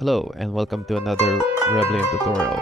Hello and welcome to another Reblium tutorial.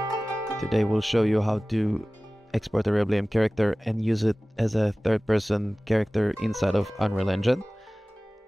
Today we'll show you how to export a Reblium character and use it as a third person character inside of Unreal Engine.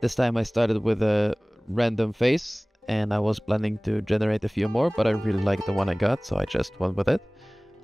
This time I started with a random face and I was planning to generate a few more but I really liked the one I got so I just went with it.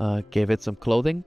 Uh, gave it some clothing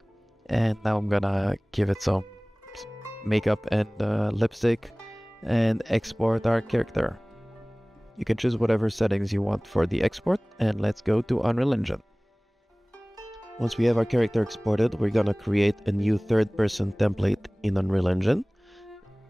and now I'm gonna give it some makeup and uh, lipstick and export our character. You can choose whatever settings you want for the export and let's go to Unreal Engine. Once we have our character exported, we're gonna create a new third person template in Unreal Engine,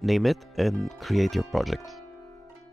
name it and create your project.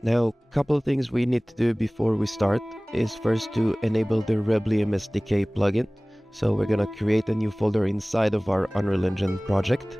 Now, a couple of things we need to do before we start is first to enable the Reblium SDK plugin. So we're gonna create a new folder inside of our Unreal Engine project,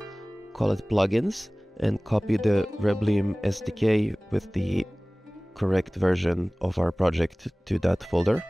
call it plugins, and copy the Reblium SDK with the correct version of our project to that folder.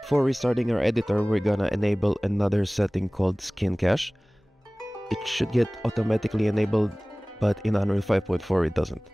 Before restarting our editor, we're gonna enable another setting called skin cache. It should get automatically enabled, but in Unreal 5.4 it doesn't.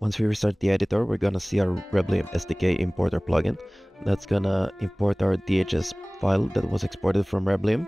Once we restart the editor, we're gonna see our Reblium SDK importer plugin. That's gonna import our DHS file that was exported from Reblium.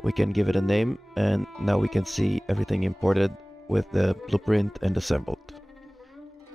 We can give it a name, and now we can see everything imported with the blueprint and assembled.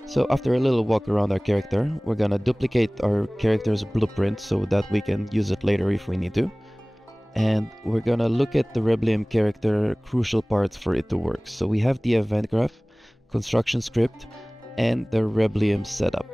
So after a little walk around our character, we're gonna duplicate our character's blueprint so that we can use it later if we need to. And we're gonna look at the Reblium character crucial parts for it to work. So we have the event graph, construction script, and the Reblium setup.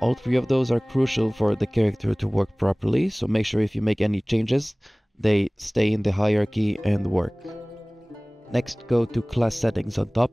All three of those are crucial for the character to work properly, so make sure if you make any changes, they stay in the hierarchy and work. Next, go to class settings on top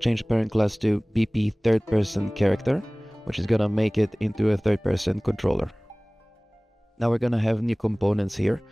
change parent class to BP third person character, which is gonna make it into a third person controller. Now we're gonna have new components here.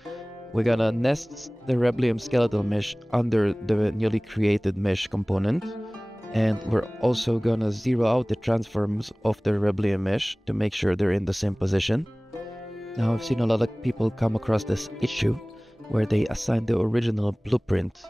We're gonna nest the Reblium skeletal mesh under the newly created mesh component. And we're also gonna zero out the transforms of the Reblium mesh to make sure they're in the same position. Now I've seen a lot of people come across this issue where they assign the original blueprint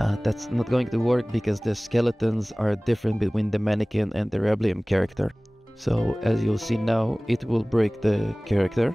uh, that's not going to work because the skeletons are different between the mannequin and the Reblium character. So as you'll see now, it will break the character.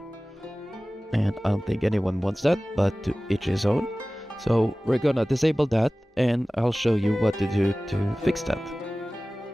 And I don't think anyone wants that, but to each his own. So we're gonna disable that and I'll show you what to do to fix that.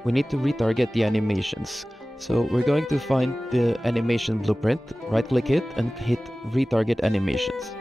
We need to retarget the animations. So we're going to find the animation blueprint, right click it and hit retarget animations.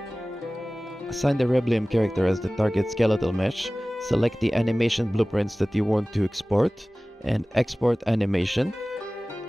Assign the Reblium character as the target skeletal mesh, select the animation blueprints that you want to export, and export animation.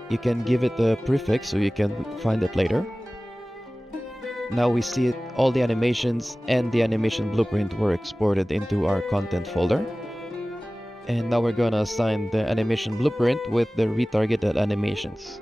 You can give it a prefix so you can find it later. Now we see it, all the animations and the animation blueprint were exported into our content folder. And now we're gonna assign the animation blueprint with the retargeted animations.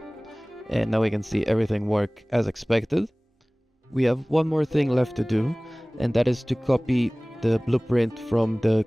And now we can see everything work as expected. We have one more thing left to do, and that is to copy the blueprint from the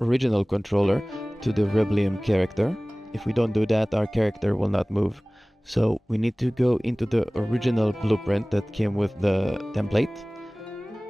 original controller to the Reblium character. If we don't do that, our character will not move. So we need to go into the original blueprint that came with the template.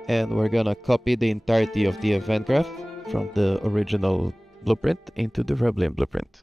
And we're gonna copy the entirety of the event graph from the original blueprint into the Reblium blueprint.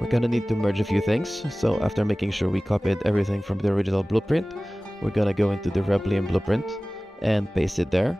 We're gonna need to merge a few things. So after making sure we copied everything from the original blueprint, we're gonna go into the Reblium blueprint and paste it there.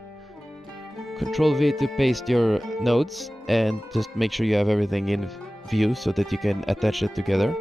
Control V to paste your nodes and just make sure you have everything in view so that you can attach it together.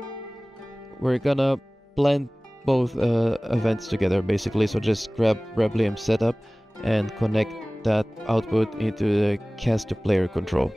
We're gonna blend both uh, events together basically, so just grab Reblium setup and connect that output into the cast to player control.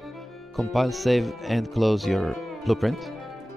Compile, save and close your blueprint.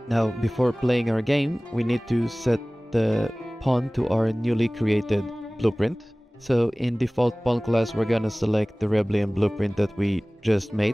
Now before playing our game, we need to set the pawn to our newly created blueprint. So in default pawn class, we're gonna select the Reblium blueprint that we just made.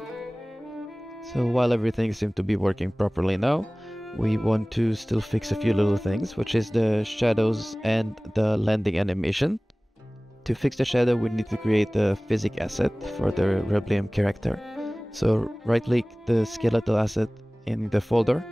So while everything seems to be working properly now, we want to still fix a few little things, which is the shadows and the landing animation. To fix the shadow, we need to create a physic asset for the Reblium character. So right click the skeletal asset in the folder,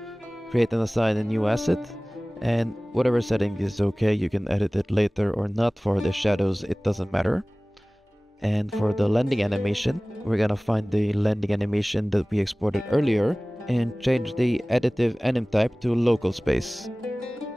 create and assign a new asset, and whatever setting is okay you can edit it later or not. For the shadows it doesn't matter. And for the landing animation we're gonna find the landing animation that we exported earlier and change the additive anim type to local space.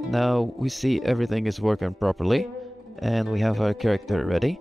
Now we see everything is working properly and we have our character ready.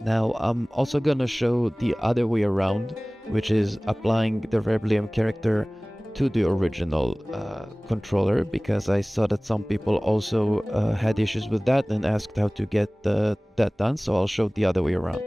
Now I'm also gonna show the other way around, which is applying the Reblium character to the original uh, controller because I saw that some people also uh, had issues with that and asked how to get uh, that done so I'll show the other way around.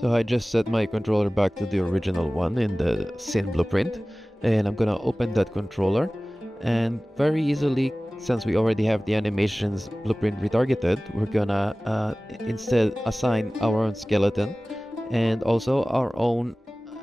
So I just set my controller back to the original one in the Sin blueprint and I'm gonna open that controller and very easily since we already have the animations blueprint retargeted we're gonna uh, instead assign our own skeleton and also our own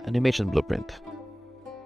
animation blueprint.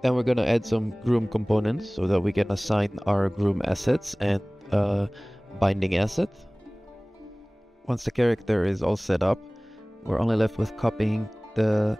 Then we're gonna add some groom components so that we can assign our groom assets and uh, binding asset. Once the character is all set up, we're only left with copying the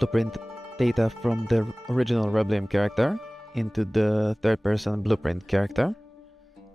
blueprint data from the original Reblium character into the third person blueprint character.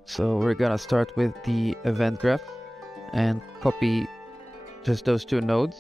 So we're gonna start with the event graph and copy just those two nodes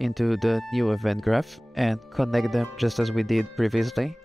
into the new event graph and connect them just as we did previously.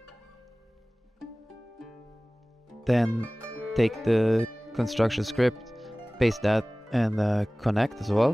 Then take the construction script, paste that and uh, connect as well.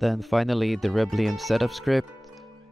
Then finally the Reblium setup script,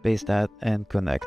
paste that and connect.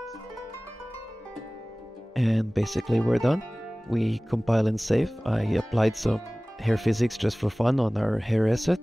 And basically we're done. We compile and save. I applied some hair physics just for fun on our hair asset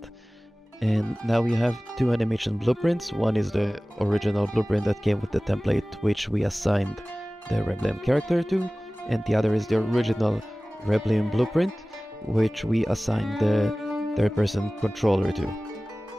and now we have two animation blueprints. One is the original blueprint that came with the template which we assigned the Reblium character to, and the other is the original Reblium blueprint which we assigned the third person controller to.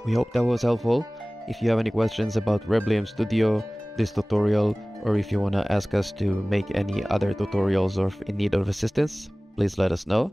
We hope that was helpful. If you have any questions about Reblium Studio, this tutorial, or if you want to ask us to make any other tutorials or in need of assistance, please let us know.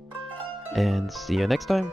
And see you next time!